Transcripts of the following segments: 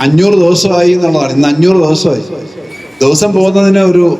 അഞ്ഞൂറ് ദിവസമായി എന്നുള്ളതാണ്. ഇന്ന് അഞ്ഞൂറ് ദിവസമായി. ദിവസം പോകുന്നതിന് ഒരു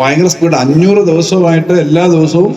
ഭയങ്കര സ്പീഡ് അഞ്ഞൂറ് ദിവസമായിട്ട് എല്ലാ ദിവസവും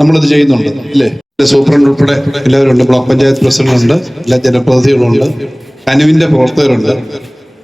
നമ്മളിത് ചെയ്യുന്നുണ്ട്. അല്ലേ? സൂപ്രണ്ട് ഉൾപ്പെടെ എല്ലാവരും ഉണ്ട് ബ്ലോക്ക് പഞ്ചായത്ത് പ്രസിഡന്റ് ഉണ്ട് എല്ലാ ജനപ്രതിനിധികളുണ്ട്. കനുവിന്റെ പ്രവർത്തകരുണ്ട്.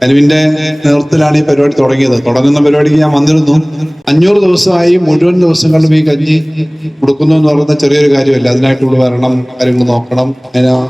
കനുവിന്റെ നേതൃത്വത്തിലാണ് ഈ പരിപാടി തുടങ്ങിയത്. തുടങ്ങുന്ന പരിപാടിക്ക് ഞാൻ വന്നിരുന്നു. അഞ്ഞൂറ് ദിവസമായി മുഴുവൻ ദിവസങ്ങളിലും ഈ കഞ്ഞി കൊടുക്കുന്നു എന്ന് പറയുന്ന ചെറിയൊരു കാര്യമല്ല. അതിനായിട്ട് ഇവിടെ വരണം. കാര്യങ്ങൾ നോക്കണം. അതിന്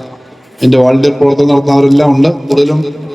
എന്റെ വാളണ്ടിയർ പ്രവർത്തനം നടത്തുന്നവരെല്ലാം ഉണ്ട്. കൂടുതലും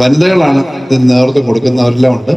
വനിതകളാണ് ഇതിന് നേതൃത്വം കൊടുക്കുന്നവരെല്ലാം ഉണ്ട്.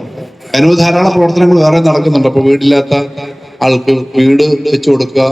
അതിനോട് ധാരാളം പ്രവർത്തനങ്ങൾ വേറെ നടക്കുന്നുണ്ട്. അപ്പോൾ വീടില്ലാത്ത ആൾക്ക് വീട് വെച്ചു കൊടുക്കുക.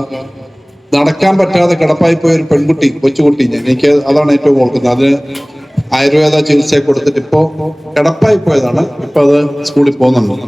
നടക്കാൻ പറ്റാതെ കിടപ്പായി പോയ ഒരു പെൺകുട്ടി കൊച്ചുകുട്ടി എനിക്ക് അതാണ് ഏറ്റവും ഓർക്കുന്നത്. അതിന് ആയുർവേദ ചികിത്സ കൊടുത്തിട്ട് ഇപ്പോ കിടപ്പായി പോയതാണ്. ഇപ്പൊ അത് സ്കൂളിൽ പോകുന്നുണ്ട്.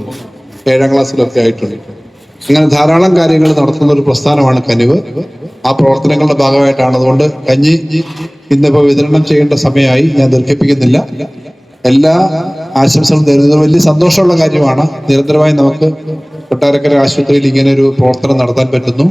ഏഴാം ക്ലാസ്സിലൊക്കെ ആയിട്ടുണ്ട്. അങ്ങനെ ധാരാളം കാര്യങ്ങൾ നടത്തുന്ന ഒരു പ്രസ്ഥാനമാണ് കനിവ്. ആ പ്രവർത്തനങ്ങളുടെ ഭാഗമായിട്ടാണ്. അതുകൊണ്ട് കഞ്ഞി ഇന്നിപ്പോ വിതരണം ചെയ്യേണ്ട സമയമായി. ഞാൻ ദീർഘിപ്പിക്കുന്നില്ല. എല്ലാ ആശംസകളും നേരുന്നത് വലിയ സന്തോഷമുള്ള കാര്യമാണ്. നിരന്തരമായി നമുക്ക് കൊട്ടാരക്കര ആശുപത്രിയിൽ ഇങ്ങനെ ഒരു പ്രവർത്തനം നടത്താൻ പറ്റുന്നു.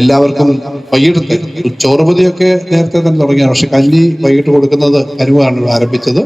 എല്ലാവർക്കും വൈകിട്ട് ചോറുപതിയൊക്കെ നേരത്തെ തന്നെ തുടങ്ങിയാണ്. പക്ഷെ കല്ലി വൈകിട്ട് കൊടുക്കുന്നത് കനുവാണ് ആരംഭിച്ചത്.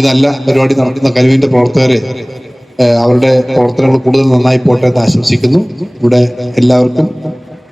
ഇതല്ല പരിപാടി നടത്തുന്ന കനുവിന്റെ പ്രവർത്തകരെ അവരുടെ പ്രവർത്തനങ്ങൾ കൂടുതൽ നന്നായി പോട്ടെ എന്ന് ആശംസിക്കുന്നു. ഇവിടെ എല്ലാവർക്കും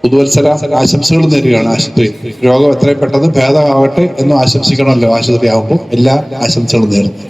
പുതുവത്സര ആശംസകൾ നേരുകയാണ് ആശുപത്രി. രോഗം എത്രയും പെട്ടെന്ന് ഭേദമാവട്ടെ എന്നും ആശംസിക്കണമല്ലോ ആശുപത്രി ആകുമ്പോൾ എല്ലാ ആശംസകളും നേരുന്നു.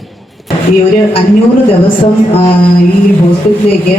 ഈ ഒരു അഞ്ഞൂറ് ദിവസം ഈ ഹോസ്പിറ്റലിലേക്ക്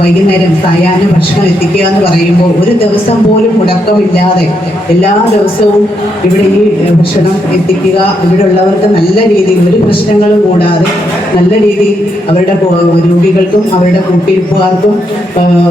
വൈകുന്നേരം സായാഹ്ന ഭക്ഷണം എത്തിക്കുക എന്ന് പറയുമ്പോൾ ഒരു ദിവസം പോലും മുടക്കമില്ലാതെ എല്ലാ ദിവസവും ഇവിടെ ഈ ഭക്ഷണം എത്തിക്കുക ഇവിടെ ഉള്ളവർക്ക് നല്ല രീതിയിൽ ഒരു പ്രശ്നങ്ങളും കൂടാതെ നല്ല രീതിയിൽ അവരുടെ രോഗികൾക്കും അവരുടെ കൂട്ടിരിപ്പുകാർക്കും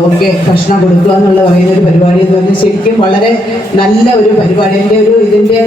ഒക്കെ ഭക്ഷണം കൊടുക്കുക എന്നുള്ള പറയുന്ന ഒരു പരിപാടി എന്ന് പറഞ്ഞാൽ ശരിക്കും വളരെ നല്ല ഒരു പരിപാടി. എന്റെ ഒരു ഇതിന്റെ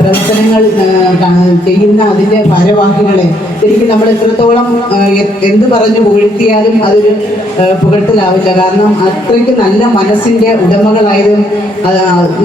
പ്രവർത്തനങ്ങൾ ചെയ്യുന്ന അതിന്റെ ഭാരവാഹികളെ ശരിക്കും നമ്മൾ എത്രത്തോളം എന്ത് പറഞ്ഞു പുകഴ്ത്തിയാലും അതൊരു പുകഴ്ത്തലാവില്ല. കാരണം അത്രയ്ക്ക് നല്ല മനസ്സിന്റെ ഉടമകളായതും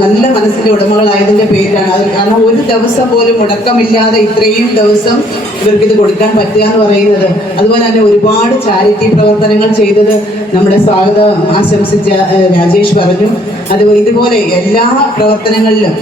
നല്ല മനസ്സിന്റെ ഉടമകളായതിന്റെ പേരിലാണ്. അത് കാരണം ഒരു ദിവസം പോലും മുടക്കമില്ലാതെ ഇത്രയും ദിവസം ഇവർക്ക് ഇത് കൊടുക്കാൻ പറ്റുക എന്ന് പറയുന്നത്. അതുപോലെ തന്നെ ഒരുപാട് ചാരിറ്റി പ്രവർത്തനങ്ങൾ ചെയ്തത് നമ്മുടെ സ്വാഗതം ആശംസിച്ച രാജേഷ് പറഞ്ഞു. അത് ഇതുപോലെ എല്ലാ പ്രവർത്തനങ്ങളിലും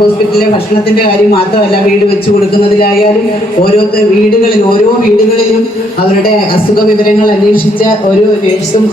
ഹോസ്പിറ്റലിലെ ഭക്ഷണത്തിന്റെ കാര്യം മാത്രമല്ല വീട് വെച്ചു കൊടുക്കുന്നതിലായാലും ഓരോ വീടുകളിൽ ഓരോ വീടുകളിലും അവരുടെ അസുഖ വിവരങ്ങൾ അന്വേഷിച്ച ഓരോ നേഴ്സും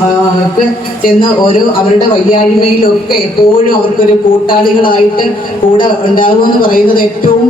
ഒക്കെ ചെന്ന് ഓരോ അവരുടെ വയ്യായ്മയിലൊക്കെ എപ്പോഴും അവർക്കൊരു കൂട്ടാളികളായിട്ട് കൂടെ ഉണ്ടാകുമെന്ന് പറയുന്നത് ഏറ്റവും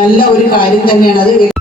നല്ല ഒരു കാര്യം തന്നെയാണ്. അത്